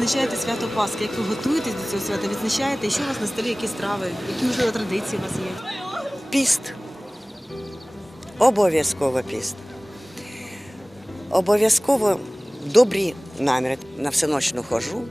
відзначаєте свято Пасхи? Як ви готуєтесь до цього свята? Відзначаєте? І що у вас на столі, які страви? Які можливо традиції у вас є? Піст. Обов'язково піст. Обов'язково добрі наміри. На всеночну хожу,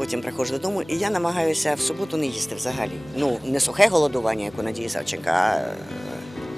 потім приходжу додому, і я намагаюся в суботу не їсти взагалі. Ну, не сухе голодування, як у Надії Савченка, а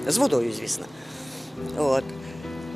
е, з водою, звісно. От.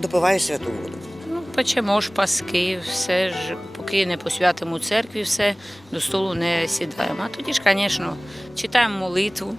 Допиваю святу воду. Ну, печемо ж паски, все ж, поки не посвятимо церкві, все до столу не сідаємо. А тоді ж, звісно, читаємо молитву,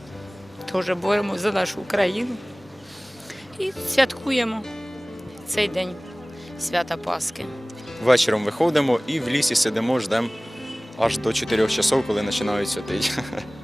теж боремося за нашу Україну і святкуємо цей день свята Пасхи. Вечором виходимо і в лісі сидимо, ждемо аж до 4 часов, коли починають святити.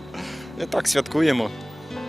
І так святкуємо.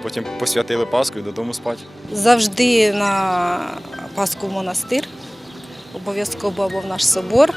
Потім посвятили Пасху і додому спати. завжди на Пасху в монастир, обов'язково або в наш собор.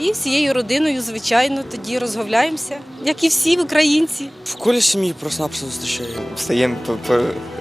І всією родиною, звичайно, тоді розговляємося, як і всі українці. В колі сім'ї просто-напросто зустрічаю. Встаємо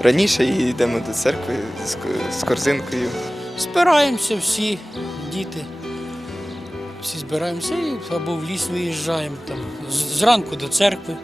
раніше і йдемо до церкви з, корзинкою. Збираємося всі, діти. Всі збираємося і або в ліс виїжджаємо там. Зранку до церкви,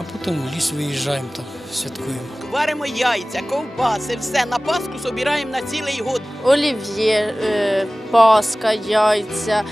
а потім в ліс виїжджаємо там, святкуємо. Варимо яйця, ковбаси, все на Пасху собираємо на цілий год. олів'є, е, паска, яйця,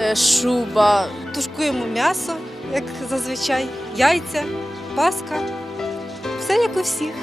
е, шуба. Тушкуємо м'ясо, як зазвичай, яйця, паска. Все як у всіх.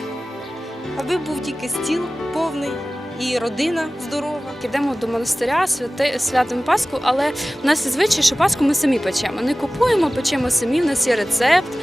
Аби був тільки стіл повний і родина здорова. Йдемо до монастиря, святи, святимо Пасху, але в нас є звичай, що Пасху ми самі печемо. Не купуємо, печемо самі, в нас є рецепт.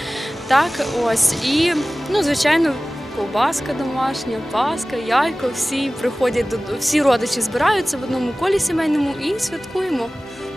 Так, ось. І, ну, звичайно, ковбаска домашня, паска, яйко, всі приходять до всі родичі збираються в одному колі сімейному і святкуємо.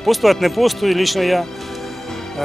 Постувати не постую, лічно я.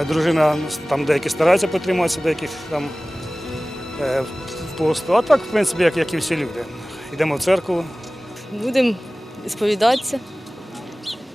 Е, Дружина там деякі стараються підтримуватися, деяких там е, посту. А так, в принципі, як, як і всі люди. Йдемо в церкву, Будемо сповідатися,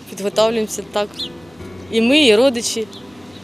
підготовлюємося так. І ми, і родичі.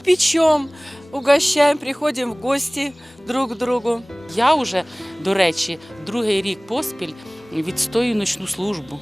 Печем, угощаємо, приходимо в гості друг к другу. Я вже, до речі, другий рік поспіль відстою ночну службу.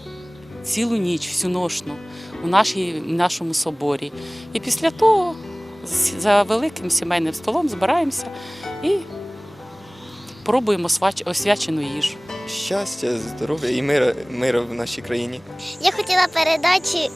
Цілу ніч, всю ношну у нашій, нашому соборі. І після того за великим сімейним столом збираємося і пробуємо освячену їжу. Щастя, здоров'я і мира, мира в нашій країні. Я хотіла передати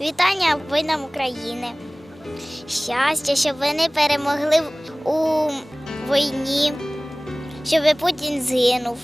вітання воїнам України. Щастя, щоб вони перемогли у війні, щоб Путін згинув.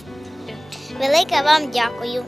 Велике вам дякую.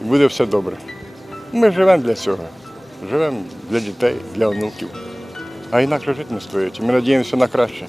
Буде все добре. Ми живемо для цього. Живемо для дітей, для онуків. А інакше жити не стоїть. Ми надіємося на краще.